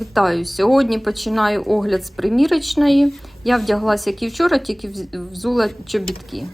Вітаю! Сьогодні починаю огляд з примірочної. Я вдяглася, як і вчора, тільки взула чобітки.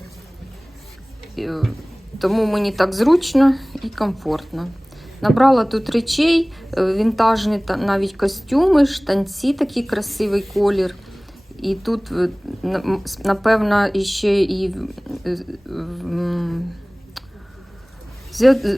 Е, Тому мені так зручно і комфортно. Набрала тут речей, е, вінтажні навіть костюми, штанці, такий красивий колір. І тут, е, напевно, іще і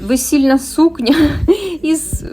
весільна сукня із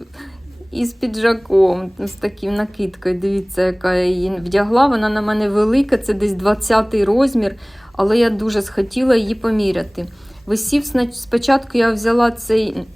із піджаком, з таким накидкою. Дивіться, яка я її вдягла. Вона на мене велика, це десь 20-й розмір, але я дуже схотіла її поміряти. Висів спочатку я взяла цей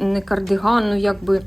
не кардиган, ну якби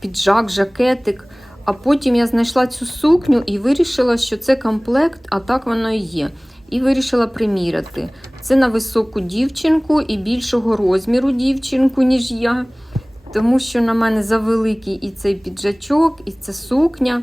піджак, жакетик. А потім я знайшла цю сукню і вирішила, що це комплект, а так воно і є. І вирішила приміряти. Це на високу дівчинку і більшого розміру дівчинку, ніж я тому що на мене завеликий і цей піджачок, і ця сукня.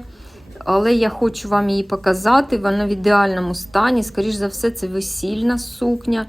Але я хочу вам її показати. Вона в ідеальному стані. Скоріше за все, це весільна сукня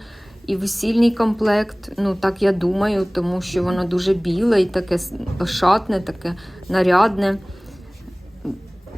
і весільний комплект. Ну, так я думаю, тому що воно дуже біле і таке ошатне, таке нарядне.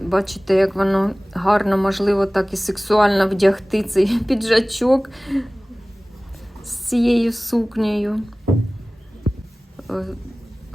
Бачите, як воно гарно, можливо, так і сексуально вдягти цей піджачок з цією сукнею.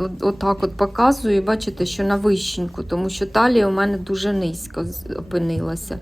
От- Отак от показую, бачите, що на вищеньку, тому що талія у мене дуже низько опинилася.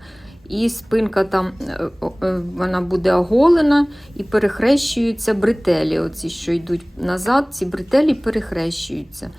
І спинка там е, е, вона буде оголена і перехрещуються бретелі. Оці, що йдуть назад, ці бретелі перехрещуються.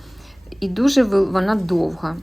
І дуже вона довга.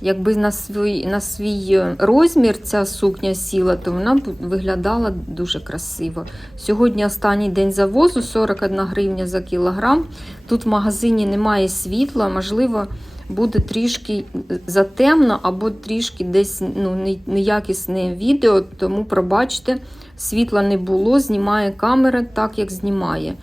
Якби на свій, на свій е, розмір ця сукня сіла, то вона б виглядала дуже красиво. Сьогодні останній день завозу 41 гривня за кілограм. Тут в магазині немає світла, можливо, буде трішки затемно або трішки десь ну, неякісне відео, тому пробачте, світла не було, знімає камера так, як знімає.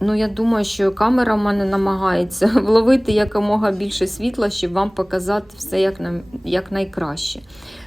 Ну, я думаю, що камера в мене намагається вловити якомога більше світла, щоб вам показати все як, на, як найкраще.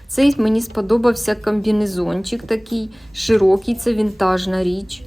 Цей мені сподобався комбінезончик такий широкий, це вінтажна річ.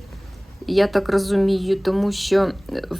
Я так розумію, тому що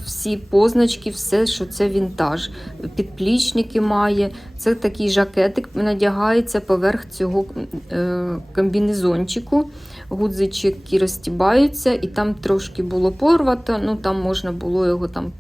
всі позначки, все, що це вінтаж. Підплічники має. Це такий жакетик надягається поверх цього е, комбінезончику. Гудзички розтібаються, і там трошки було порвато, ну там можна було його там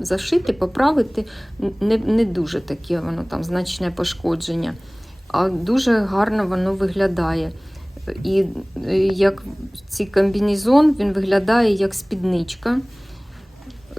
зашити, поправити. Не, не дуже таке воно там значне пошкодження, а дуже гарно воно виглядає. І е, як цей комбінезон, він виглядає як спідничка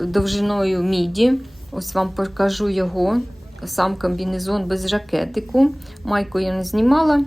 довжиною міді. Ось вам покажу його. Сам комбінезон без жакетику. Майку я не знімала,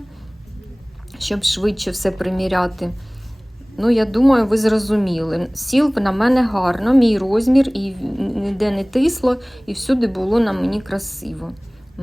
щоб швидше все приміряти. Ну, я думаю, ви зрозуміли. Сіл на мене гарно, мій розмір, і ніде не тисло, і всюди було на мені красиво.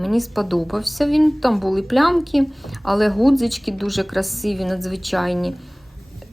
Мені сподобався він. Там були плямки, але гудзички дуже красиві, надзвичайні.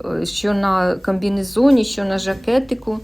Е, Що на комбінезоні, що на жакетику.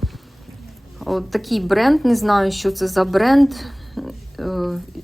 От такий бренд, не знаю, що це за бренд. Е,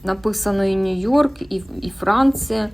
Написано і Нью-Йорк, і Франція.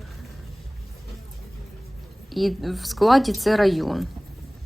І в складі це район.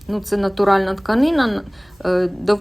Ну, це натуральна тканина, е, до,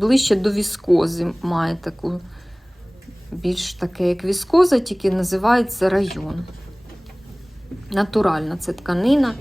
ближче до віскози має таку більш таке, як віскоза, тільки називається район. Натуральна це тканина,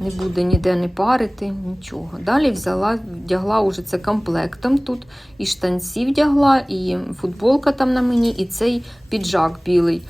не буде ніде не парити, нічого. Далі взяла, вдягла уже це комплектом тут. І штанці вдягла, і футболка там на мені, і цей піджак білий.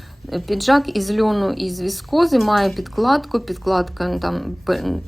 Піджак із льону і з віскози має підкладку. Підкладка ну, там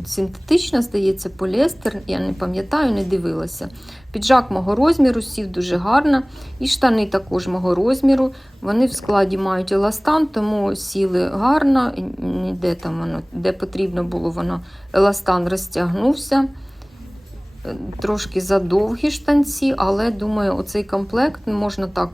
синтетична, здається, поліестер. Я не пам'ятаю, не дивилася. Піджак мого розміру сів дуже гарно. І штани також мого розміру. Вони в складі мають еластан, тому сіли гарно. Ніде там воно, де потрібно було, воно еластан розтягнувся. Трошки задовгі штанці, але думаю, оцей комплект можна так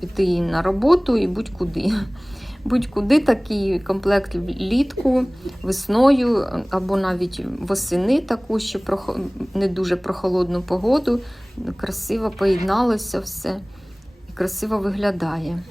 піти на роботу і будь-куди. Будь-куди такий комплект влітку, весною або навіть восени таку прохо- не дуже прохолодну погоду. Красиво поєдналося все і красиво виглядає.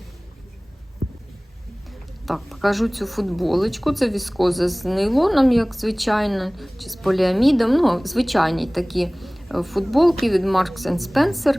Так, покажу цю футболочку. Це віскоза з нейлоном, як звичайно, чи з поліамідом. Ну, звичайні такі е, футболки від Marks Spencer.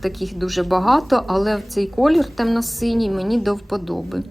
таких дуже багато, але цей колір темно-синій мені до вподоби.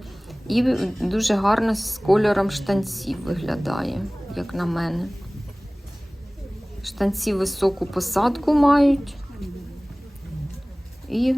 І дуже гарно з кольором штанців виглядає, як на мене. Штанці високу посадку мають. І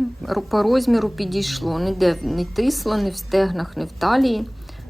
по розміру підійшло. Ніде не тисло, ні в стегнах, ні в талії.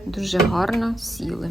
Дуже гарно сіли.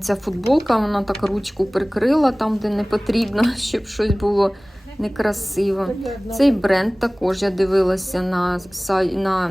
Ця футболка, вона так ручку прикрила там, де не потрібно, щоб щось було некрасиво. Цей бренд також я дивилася на сай, на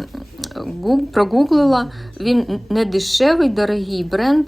Гуг, прогуглила. Він не дешевий, дорогий бренд.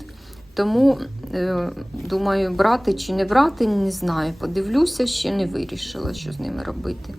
Тому е, думаю, брати чи не брати, не знаю. Подивлюся, ще не вирішила, що з ними робити.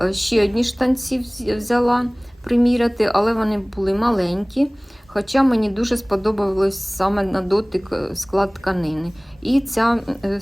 Е, ще одні штанці вз- взяла приміряти, але вони були маленькі. Хоча мені дуже сподобалось саме на дотик е, склад тканини. І ця е,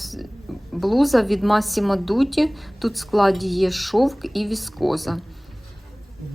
блуза від Massimo Dutti, тут в складі є шовк і віскоза.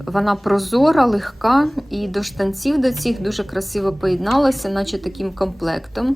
Вона прозора, легка і до штанців до цих дуже красиво поєдналася, наче таким комплектом.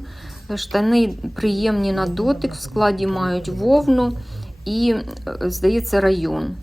Штани приємні на дотик, в складі мають вовну і, е, здається, район.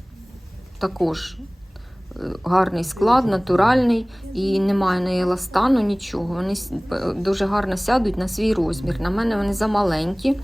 Також гарний склад, натуральний і немає на еластану, нічого. Вони дуже гарно сядуть на свій розмір. На мене вони замаленькі.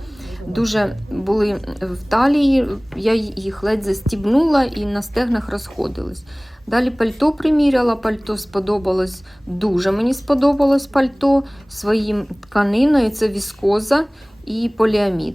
Дуже були в талії, я їх ледь застібнула і на стегнах розходились. Далі пальто приміряла, пальто сподобалось дуже. Мені сподобалось пальто своїм тканиною, це віскоза і поліамід.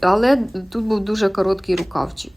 Але тут був дуже короткий рукавчик.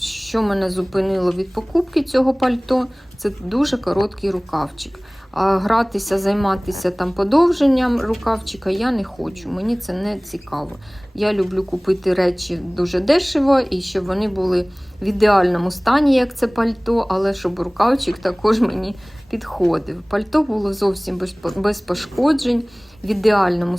Що мене зупинило від покупки цього пальто, це дуже короткий рукавчик. А гратися, займатися там подовженням рукавчика я не хочу. Мені це не цікаво. Я люблю купити речі дуже дешево і щоб вони були в ідеальному стані, як це пальто, але щоб рукавчик також мені підходив. Пальто було зовсім без, пошкоджень, в ідеальному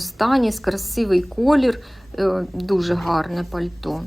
стані, з красивий колір, е, дуже гарне пальто.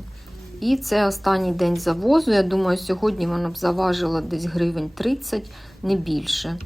І це останній день завозу. Я думаю, сьогодні воно б заважило десь гривень 30, не більше.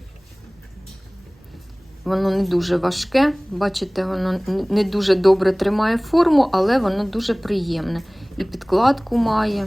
Воно не дуже важке, бачите, воно не дуже добре тримає форму, але воно дуже приємне. І підкладку має.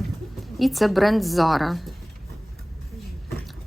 І це бренд Zara.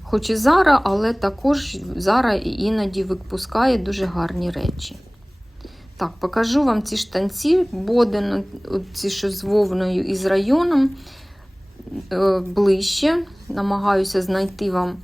Хоч і Zara, але також Zara іноді випускає дуже гарні речі. Так, покажу вам ці штанці Боден, ці що з вовною і з районом е, ближче. Намагаюся знайти вам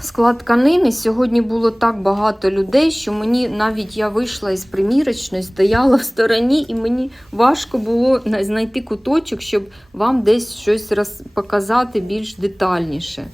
склад тканини. Сьогодні було так багато людей, що мені навіть я вийшла із примірочної, стояла в стороні, і мені важко було знайти куточок, щоб вам десь щось показати більш детальніше.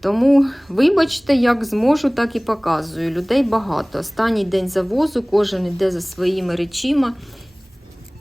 Тому, вибачте, як зможу, так і показую. Людей багато. Останній день завозу, кожен іде за своїми речима,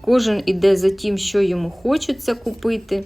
кожен іде за тим, що йому хочеться купити.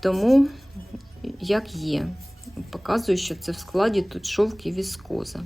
Тому, як є, показую, що це в складі тут шовк і віскоза.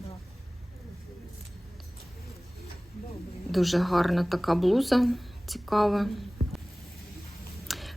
Дуже гарна така блуза, цікава.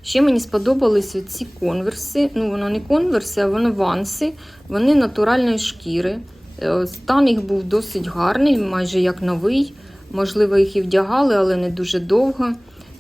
Ще мені сподобались ці конверси. Ну, воно не конверси, а воно ванси. Вони натуральної шкіри. Е, Стан їх був досить гарний, майже як новий. Можливо, їх і вдягали, але не дуже довго.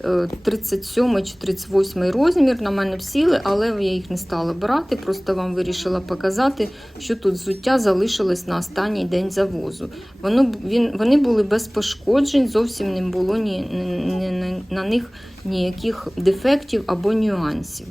Е, 37 чи 38 розмір на мене всіли, але я їх не стала брати. Просто вам вирішила показати, що тут взуття залишилось на останній день завозу. Воно, він, вони були без пошкоджень, зовсім не було ні, ні, ні- на них ніяких дефектів або нюансів.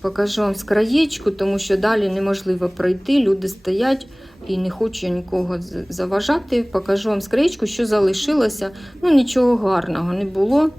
Покажу вам скраєчку, тому що далі неможливо пройти. Люди стоять і не хочу нікого заважати. Покажу вам скраєчку, що залишилося. Ну, нічого гарного не було.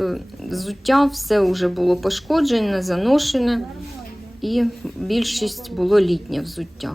Е, Взуття все вже було пошкоджене, заношене, і більшість було літнє взуття.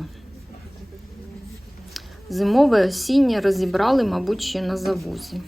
Зимове осіннє розібрали, мабуть, ще на завозі.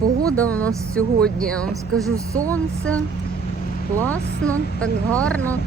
Погода у нас сьогодні, я вам скажу, сонце. Класно, так гарно.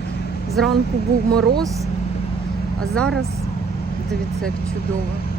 Зранку був мороз, а зараз, дивіться, як чудово.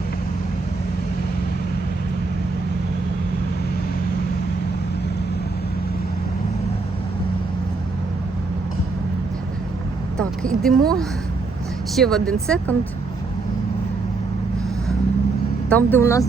Так, йдемо ще в один секунд. Там, де у нас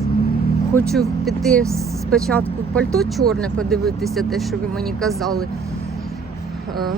хочу піти спочатку пальто чорне подивитися, те, що ви мені казали. е,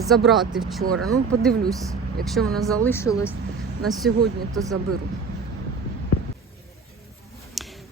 Забрати вчора. Ну, подивлюсь. Якщо воно залишилось на сьогодні, то заберу.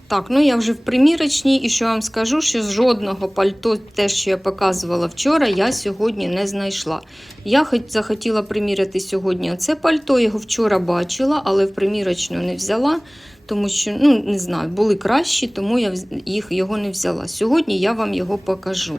Так, ну я вже в примірочній, і що вам скажу, що з жодного пальто, те, що я показувала вчора, я сьогодні не знайшла. Я хоч захотіла приміряти сьогодні оце пальто, його вчора бачила, але в примірочну не взяла, тому що, ну, не знаю, були кращі, тому я їх, його не взяла. Сьогодні я вам його покажу.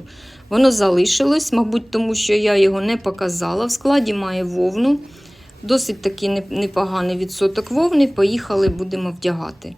Воно залишилось, мабуть, тому що я його не показала. В складі має вовну. Досить такий непоганий відсоток вовни. Поїхали, будемо вдягати.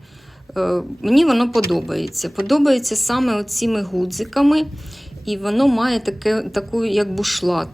Е, Мені воно подобається. Подобається саме оціми гудзиками, і воно має таке, таку, як бушлат,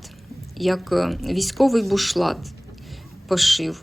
як е, військовий бушлат пошив.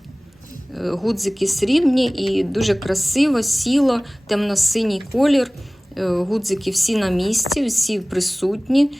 Е, Гудзики срібні і дуже красиво, сіло, темно-синій колір. Гудзики всі на місці, всі присутні,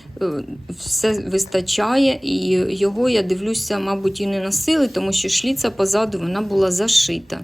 все вистачає, і його я дивлюся, мабуть, і не носили, тому що шліца позаду вона була зашита.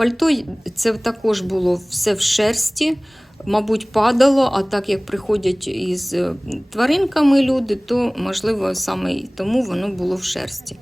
Пальто це також було все в шерсті, мабуть, падало, а так як приходять із е, тваринками люди, то можливо саме і тому воно було в шерсті.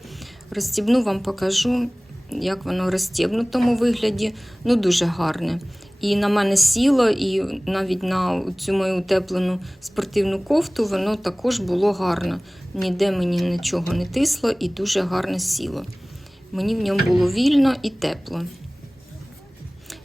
Розстібну вам покажу, як воно в розстібнутому вигляді. Ну, дуже гарне. І на мене сіло, і навіть на цю мою утеплену спортивну кофту воно також було гарно. Ніде мені нічого не тисло і дуже гарно сіло. Мені в ньому було вільно і тепло.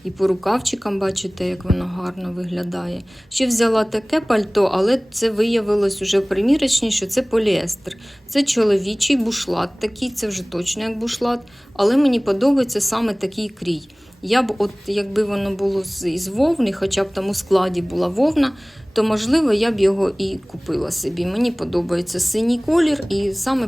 І по рукавчикам бачите, як воно гарно виглядає. Ще взяла таке пальто, але це виявилось уже в примірочній, що це поліестер. Це чоловічий бушлат такий, це вже точно як бушлат, але мені подобається саме такий крій. Я б, от якби воно було із вовни, хоча б там у складі була вовна, то можливо я б його і купила собі. Мені подобається синій колір, і саме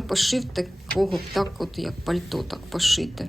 пошив такого, так от як пальто, так пошите.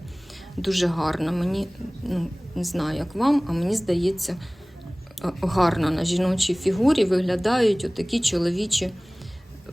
Дуже гарно. Мені ну, не знаю, як вам, а мені здається, е, гарно на жіночій фігурі виглядають отакі чоловічі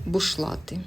бушлати.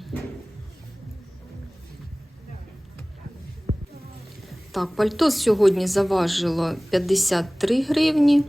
Так, пальто сьогодні заважило 53 гривні,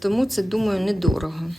тому це, думаю, недорого.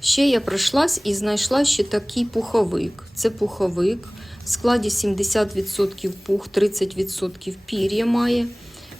Ще я пройшлась і знайшла ще такий пуховик. Це пуховик. В складі 70% пух, 30% пір'я має.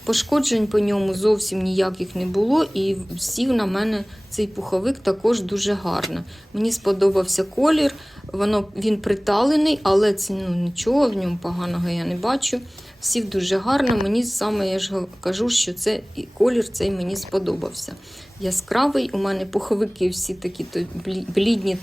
Пошкоджень по ньому зовсім ніяких не було, і сів на мене цей пуховик також дуже гарно. Мені сподобався колір, воно, він приталений, але це ну, нічого, в ньому поганого я не бачу. Сів дуже гарно. Мені саме я ж кажу, що це колір цей мені сподобався. Яскравий, у мене пуховики всі такі то блі- блідні,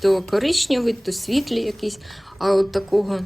то коричневі, то світлі якісь, а от такого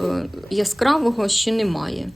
е, яскравого ще немає.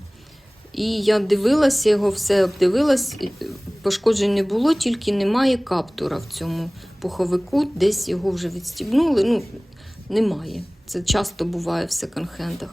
І я дивилася його, все обдивилась, пошкоджень не було, тільки немає каптура в цьому пуховику, десь його вже відстібнули. Ну, немає. Це часто буває в секонд-хендах.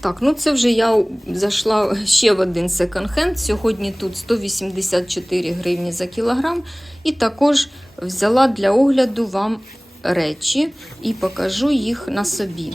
Так, ну це вже я зайшла ще в один секонд-хенд. Сьогодні тут 184 гривні за кілограм. І також взяла для огляду вам речі і покажу їх на собі.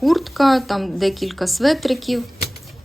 Куртка, там декілька светриків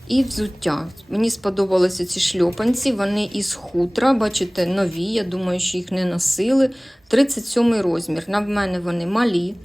і взуття. Мені сподобалися ці шльопанці, вони із хутра, бачите, нові. Я думаю, що їх не носили. 37 розмір. На мене вони малі.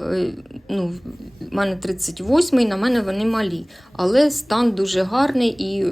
Е, ну, в мене 38-й, на мене вони малі. Але стан дуже гарний і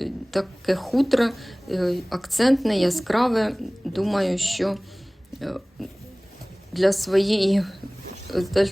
е, таке хутро, е, акцентне, яскраве. Думаю, що для своєї.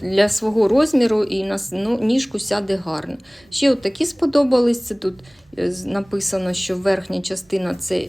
Для свого розміру і на ну, ніжку сяде гарно. Ще от такі сподобались. Це тут е, написано, що верхня частина це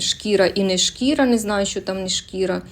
шкіра і не шкіра. Не знаю, що там не шкіра.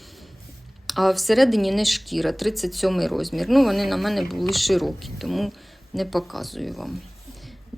А всередині не шкіра, 37 розмір. Ну, вони на мене були широкі, тому не показую вам.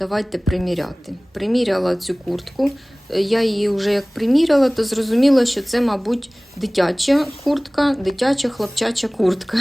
Давайте приміряти. Приміряла цю куртку. Я її вже як приміряла, то зрозуміла, що це, мабуть, дитяча куртка, дитяча хлопчача куртка.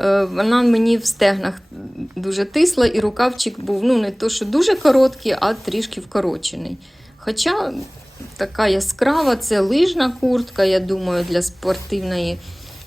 Е, Вона мені в стегнах дуже тисла, і рукавчик був ну, не то, що дуже короткий, а трішки вкорочений. Хоча така яскрава, це лижна куртка, я думаю, для спортивної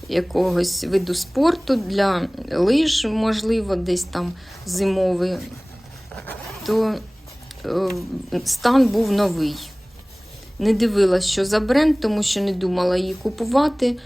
якогось виду спорту, для лиж, можливо, десь там зимовий. То е, стан був новий. Не дивилась, що за бренд, тому що не думала її купувати,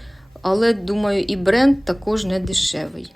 але думаю, і бренд також не дешевий.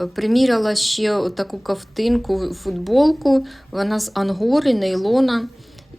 Е, Приміряла ще таку ковтинку, футболку. Вона з ангори, нейлона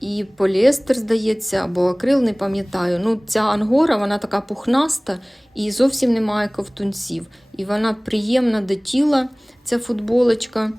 і поліестер, здається, або акрил, не пам'ятаю. Ну, ця ангора, вона така пухнаста і зовсім немає ковтунців. І вона приємна до тіла, ця футболочка,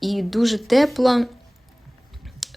і дуже тепла.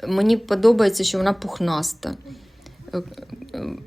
Мені подобається, що вона пухнаста.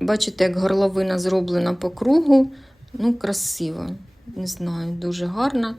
Бачите, як горловина зроблена по кругу. Ну, красиво. Не знаю, дуже гарна,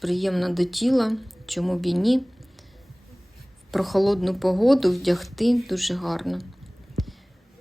приємна до тіла, чому б і ні. В прохолодну погоду вдягти дуже гарно.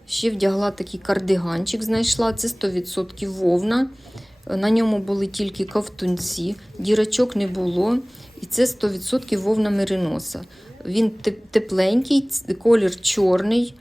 Ще вдягла такий кардиганчик, знайшла. Це 100% вовна. На ньому були тільки ковтунці, дірочок не було. І це 100% вовна мериноса. Він тепленький, колір чорний,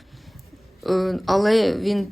е, але він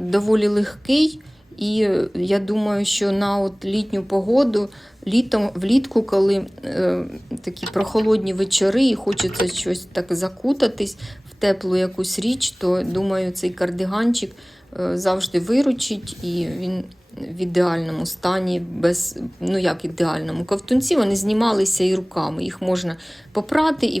доволі легкий. І е, я думаю, що на от літню погоду, літом, влітку, коли е, такі прохолодні вечори і хочеться щось так закутатись в теплу якусь річ, то думаю, цей кардиганчик е, завжди виручить і він в ідеальному стані, без, ну як ідеальному. Ковтунці вони знімалися і руками, їх можна попрати і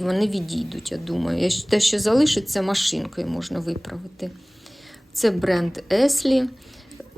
вони відійдуть, я думаю. Те, що залишиться, машинкою можна виправити. Це бренд Esley,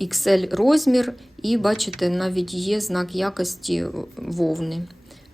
XL розмір, і бачите, навіть є знак якості вовни.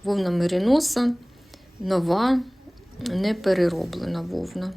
Вовна мериноса, нова, не перероблена вовна.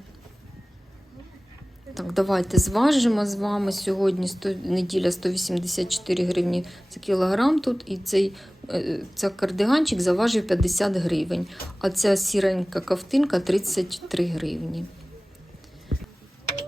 Так, давайте зважимо з вами сьогодні 100, неділя 184 гривні за кілограм тут, і цей е, ця кардиганчик заважив 50 гривень, а ця сіренька ковтинка 33 гривні.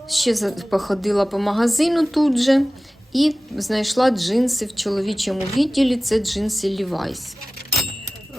Ще походила по магазину тут же і знайшла джинси в чоловічому відділі. Це джинси Levi's.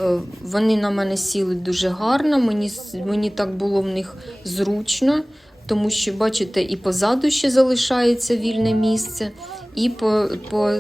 Е, Вони на мене сіли дуже гарно, мені, мені так було в них зручно, тому що, бачите, і позаду ще залишається вільне місце, і по, по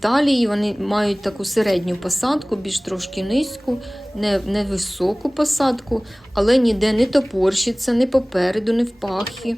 талії вони мають таку середню посадку, більш трошки низьку, не, не високу посадку, але ніде не топорщиться, не попереду, не в пахі,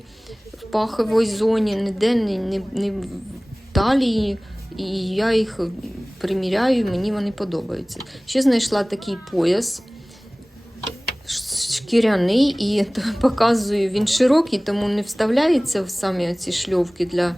в паховій зоні, ніде не, не, не в талії. І я їх приміряю, мені вони подобаються. Ще знайшла такий пояс шкіряний і показую, він широкий, тому не вставляється в самі ці шльовки для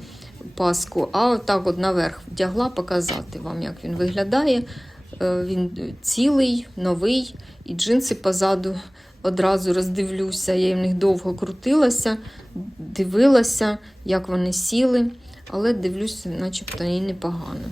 паску, а отак от наверх вдягла показати вам, як він виглядає. Е, Він цілий, новий, і джинси позаду одразу роздивлюся. Я в них довго крутилася, дивилася, як вони сіли, але дивлюся, начебто і непогано.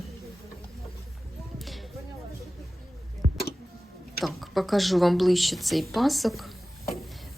Так, покажу вам ближче цей пасок.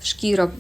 Шкіра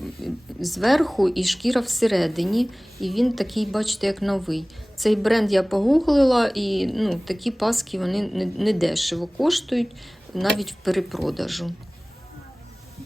зверху і шкіра всередині. І він такий, бачите, як новий. Цей бренд я погуглила, і ну, такі паски вони не, дешево коштують, навіть в перепродажу.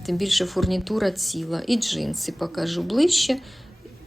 Тим більше фурнітура ціла. І джинси покажу ближче.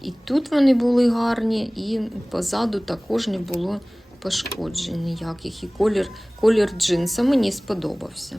І тут вони були гарні, і позаду також не було пошкоджень ніяких. І колір, колір джинса мені сподобався.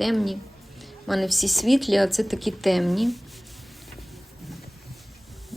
Темні. У мене всі світлі, а це такі темні.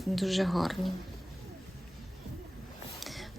Дуже гарні.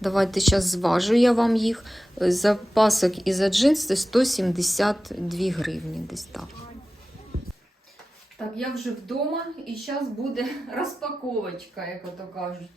Давайте зараз зважу я вам їх. За пасок і за джинс це 172 гривні десь так. Так, я вже вдома і зараз буде розпаковочка, як ото кажуть.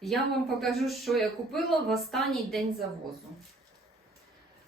Я вам покажу, що я купила в останній день завозу.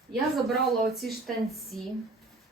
Я забрала оці штанці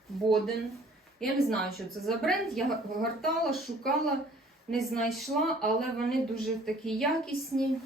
Боден. Я не знаю, що це за бренд. Я гортала, шукала, не знайшла, але вони дуже такі якісні.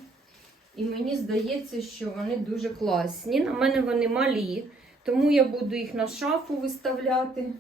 І мені здається, що вони дуже класні. На мене вони малі, тому я буду їх на шафу виставляти.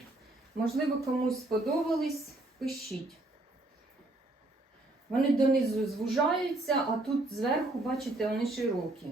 Можливо, комусь сподобались, пишіть. Вони донизу звужаються, а тут зверху, бачите, вони широкі.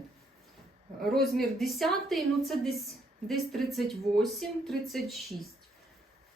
Розмір 10, ну це десь, десь 38, 36.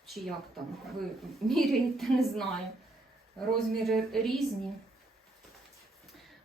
Чи як там ви міряєте, не знаю. Розміри різні.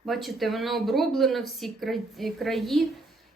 Бачите, воно оброблено всі краї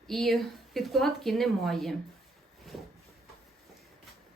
і підкладки немає.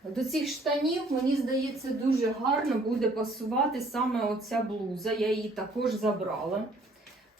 До цих штанів, мені здається, дуже гарно буде пасувати саме оця блуза. Я її також забрала.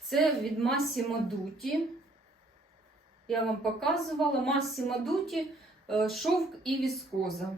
Це від Massimo Dutti. Я вам показувала Massimo Dutti, е, шовк і віскоза.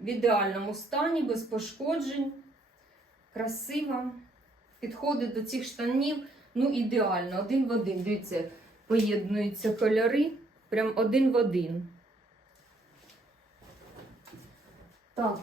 В ідеальному стані, без пошкоджень. Красива. Підходить до цих штанів, ну, ідеально, один в один. Дивіться, поєднуються кольори. Прям один в один. Так.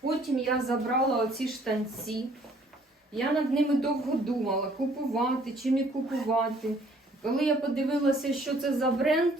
Потім я забрала оці штанці. Я над ними довго думала, купувати чи не купувати. Коли я подивилася, що це за бренд,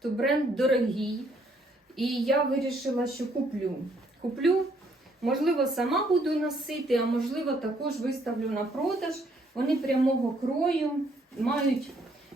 то бренд дорогий. І я вирішила, що куплю. Куплю, можливо, сама буду носити, а можливо, також виставлю на продаж. Вони прямого крою, мають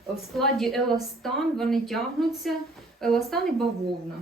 в складі еластан, вони тягнуться. Еластан і бавовна.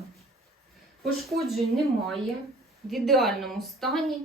Пошкоджень немає. В ідеальному стані.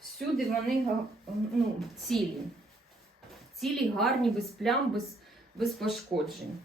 Всюди вони ну, цілі. Цілі, гарні, без плям, без, без пошкоджень.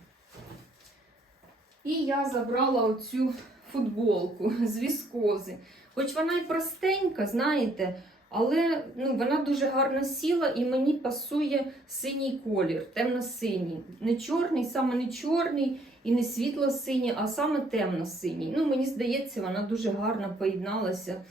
І я забрала оцю футболку з віскози. Хоч вона і простенька, знаєте, але ну, вона дуже гарно сіла і мені пасує синій колір, темно-синій. Не чорний, саме не чорний і не світло-синій, а саме темно-синій. Ну, мені здається, вона дуже гарно поєдналася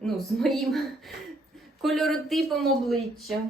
ну, з моїм кольоротипом обличчя.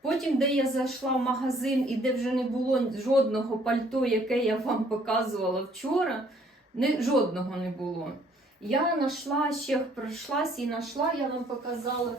Потім, де я зайшла в магазин і де вже не було жодного пальто, яке я вам показувала вчора, не, жодного не було. Я знайшла, ще пройшлась і знайшла, я вам показала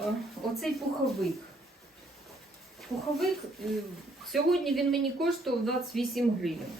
е, оцей пуховик. Пуховик, е, сьогодні він мені коштував 28 гривень.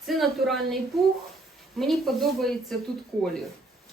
Це натуральний пух. Мені подобається тут колір.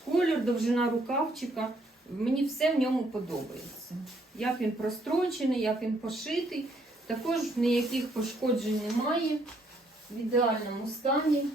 Колір, довжина рукавчика. Мені все в ньому подобається. Як він прострочений, як він пошитий. Також ніяких пошкоджень немає. В ідеальному стані.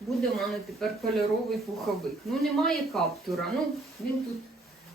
Буде в мене тепер кольоровий пуховик. Ну, немає каптура. Ну, він тут,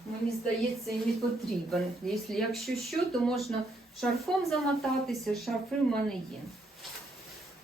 мені здається, і не потрібен. Якщо, що, то можна шарфом замотатися, шарфи в мене є.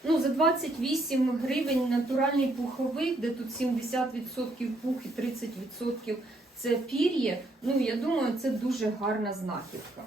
Ну, за 28 гривень натуральний пуховик, де тут 70% пух і 30% це пір'я. Ну, я думаю, це дуже гарна знахідка.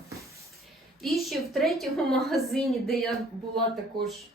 І ще в третьому магазині, де я була також,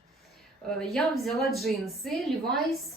е, я взяла джинси Levi's.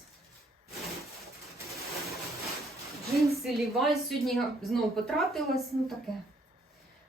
Джинси Levi's. Сьогодні знову потратилась, ну таке.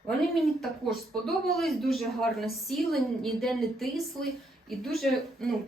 Вони мені також сподобались, дуже гарно сіли, ніде не тисли і дуже ну,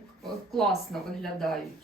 класно виглядають.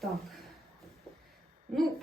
Так. Ну,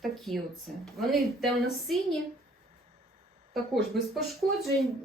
такі оце. Вони темно-сині, також без пошкоджень,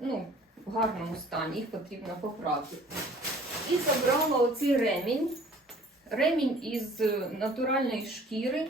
ну, в гарному стані, їх потрібно поправити. І забрала оцей ремінь. Ремінь із е, натуральної шкіри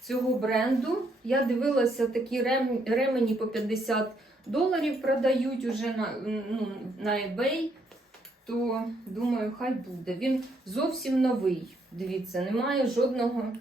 цього бренду. Я дивилася, такі рем- ремені по 50 доларів продають уже на, ну, на eBay. То думаю, хай буде. Він зовсім новий. Дивіться, немає жодного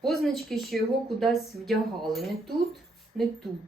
позначки, що його кудись вдягали. Не тут, не тут.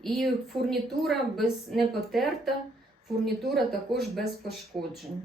І фурнітура без, не потерта, фурнітура також без пошкоджень.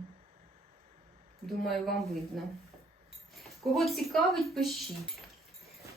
Думаю, вам видно. Кого цікавить, пишіть.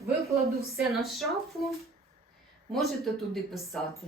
Викладу все на шафу, можете туди писати.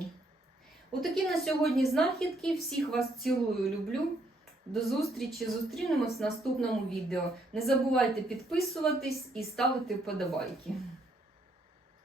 Отакі на сьогодні знахідки. Всіх вас цілую, люблю. До зустрічі! Зустрінемось в наступному відео. Не забувайте підписуватись і ставити вподобайки.